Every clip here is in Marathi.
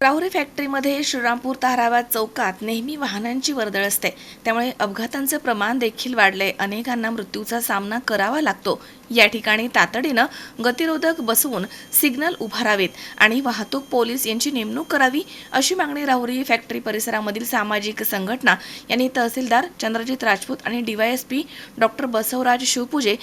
राहुरी फॅक्टरीमध्ये श्रीरामपूर ताराबाद चौकात नेहमी वाहनांची वर्दळ असते. त्यामुळे अपघातांचं प्रमाण देखील वाढलंय. अनेकांना मृत्यूचा सामना करावा लागतो. या ठिकाणी तातडीनं गतिरोधक बसवून सिग्नल उभारावेत आणि वाहतूक पोलीस यांची नेमणूक करावी अशी मागणी राहुरी फॅक्टरी परिसरामधील सामाजिक संघटना यांनी तहसीलदार चंद्रजित राजपूत आणि डीवायएसपी डॉक्टर बसवराज शिवपूजे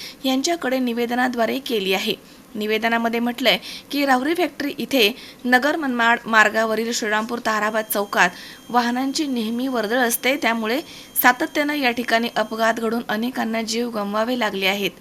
यांच्याकडे निवेदनाद्वारे केली आहे. निवेदनामध्ये म्हटलंय की राहुरी फॅक्टरी इथे नगर मनमाड मार्गावरील श्रीरामपूर ताराबाद चौकात वाहनांची नेहमी वर्दळ असते. त्यामुळे सातत्यानं या ठिकाणी अपघात घडून अनेकांना जीव गमवावे लागले आहेत.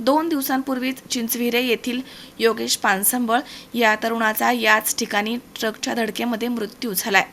दोन दिवसांपूर्वीच चिंचविरे येथील योगेश पानसंबळ या तरुणाचा याच ठिकाणी ट्रकच्या धडकेमध्ये मृत्यू झालाय.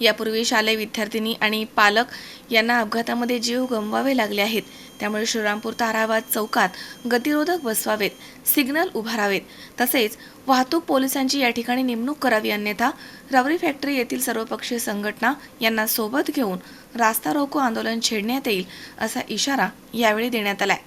यापूर्वी शालेय विद्यार्थिनी आणि पालक यांना अपघातामध्ये जीव गमवावे लागले आहेत. त्यामुळे श्रीरामपूर ताराबाद चौकात गतिरोधक बसवावेत सिग्नल उभारावेत. तसेच वाहतूक पोलिसांची या ठिकाणी नेमणूक करावी अन्यथा रबरी फॅक्टरी येथील सर्वपक्षीय संघटना यांना सोबत घेऊन रास्ता रोको आंदोलन छेडण्यात येईल असा इशारा यावेळी देण्यात आलाय.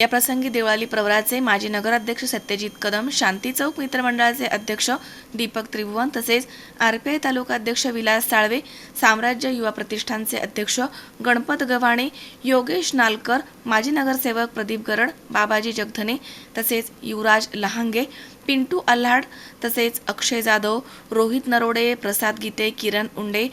या प्रसंगी देवळाली प्रवराचे माजी नगराध्यक्ष सत्यजित कदम शांती चौक मित्रमंडळाचे अध्यक्ष दीपक त्रिभुवन तसेच आरपीआय तालुका अध्यक्ष विलास साळवे साम्राज्य युवा प्रतिष्ठानचे अध्यक्ष गणपत गव्हाणे योगेश नालकर माजी नगरसेवक प्रदीप गरड बाबाजी जगधने तसेच युवराज लहांगे पिंटू अल्हाड तसेच अक्षय जाधव रोहित नरोडे प्रसाद गीते किरण उंडे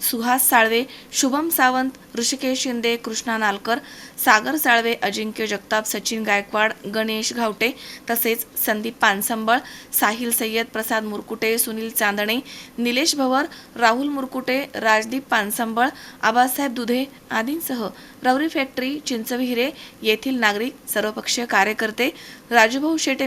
सुहास साळवे शुभम सावंत ऋषिकेश शिंदे कृष्णा नालकर सागर साळवे अजिंक्य जगताप सचिन गायकवाड गणेश घावटे तसेच संदीप पानसंबळ साहिल सय्यद प्रसाद मुरकुटे सुनील चांदणे निलेश भवर राहुल मुरकुटे राजदीप पानसंबळ आबासाहेब दुधे आदींसह रवरी फॅक्टरी चिंचविहिरे येथील नागरिक सर्वपक्षीय कार्यकर्ते राजूभाऊ शेटे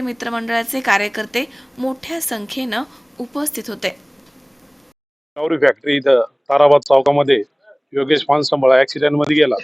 मित्रमंडळाचे कार्यकर्ते मोठ्या संख्येनं उपस्थित होते. नवरी फॅक्टरी इथं ताराबाद चौकामध्ये योगेश पानसंबळा ऍक्सिडेंटमध्ये गेला.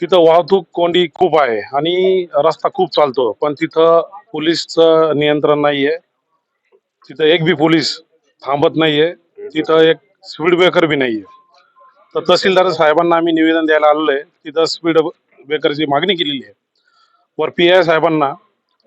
तिथं वाहतूक कोंडी खूप आहे आणि रस्ता खूप चालतो पण तिथं पोलीसचं नियंत्रण नाहीये. तिथं एक बी पोलीस थांबत नाहीये. तिथं एक स्पीड ब्रेकर बी नाहीये. तर तहसीलदार साहेबांना आम्ही निवेदन द्यायला आलेलो आहे. तिथं स्पीड ब्रेकरची मागणी केलेली आहे. वर पी आय साहेबांना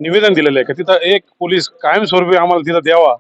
निवेदन दिलेलं आहे की? तिथं एक पोलीस कायमस्वरूपी आम्हाला तिथं द्यावा.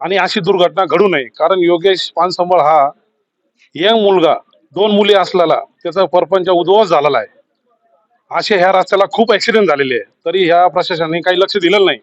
आणि अशी दुर्घटना घडू नये. कारण योगेश पानसंबळ हा यंग मुलगा दोन मुली असलेला त्याचा परपंच उद्ध्वस्त झालेला आहे. असे ह्या रस्त्याला खूप ॲक्सिडेंट झालेले आहे. तरी ह्या प्रशासनाने काही लक्ष दिलेलं नाही.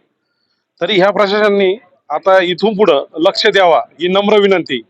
तरी ह्या प्रशासनाने आता इथून पुढं लक्ष द्यावा ही नम्र विनंती.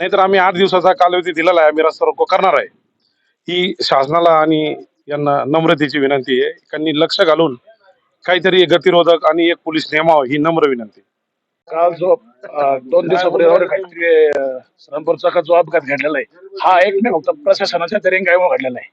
नाहीतर आम्ही आठ दिवसाचा कालावधी दिलेला आहे. आम्ही रस्ता रोको करणार आहे. ही शासनाला आणि यांना नम्रतेची विनंती आहे. त्यांनी लक्ष घालून काहीतरी गतिरोधक आणि एक पोलीस नेमाव ही नम्र विनंती. काल जो दोन दिवसापूर्वी रवरी जो अपघात घडलेला आहे हा एक नाही फक्त प्रशासनाच्या तरी गायमुळे घडलेला आहे.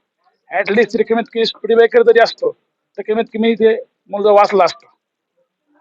ऍटलिस्ट तरी कमीत कमी स्पीड ब्रेकर जरी असतो तर कमीत कमी ते मुलगा वाचला असतो.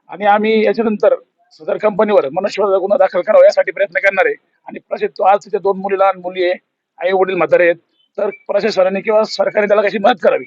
आणि आम्ही याच्यानंतर सदर कंपनीवर मनुष्यवध गुन्हा दाखल करावा यासाठी प्रयत्न करणार आहे. आणि प्रशासन आज तिथे दोन मुली लहान मुली आहे आई वडील म्हातारे आहेत तर प्रशासनाने किंवा सरकारने त्याला कशी मदत करावी?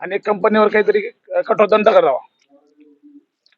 आणि कंपनीवर काहीतरी कठोर दंड करावा.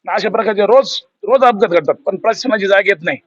अशा प्रकारचे रोज रोज अपघात घडतात पण प्रशासनाची जाग येत नाही.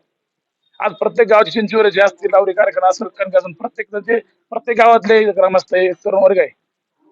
आज प्रत्येक गावाची चिंचवरे जे असतील लावरी कारखाना असेल असेल प्रत्येक जे प्रत्येक गावातले ग्रामस्थ आहे तरुण वर्ग आहे.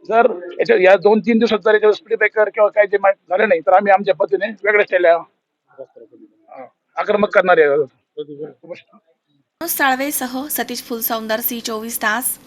जर याच्या या दोन तीन दिवसात जर याच्यावर स्पीड ब्रेकर किंवा काही जे झाले नाही तर आम्ही आमच्या पद्धतीने वेगळ्या अं, आक्रमक करणार आहे. साळवेसह सतीश फुलसौंदर सी चोवीस तास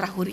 राहुरी.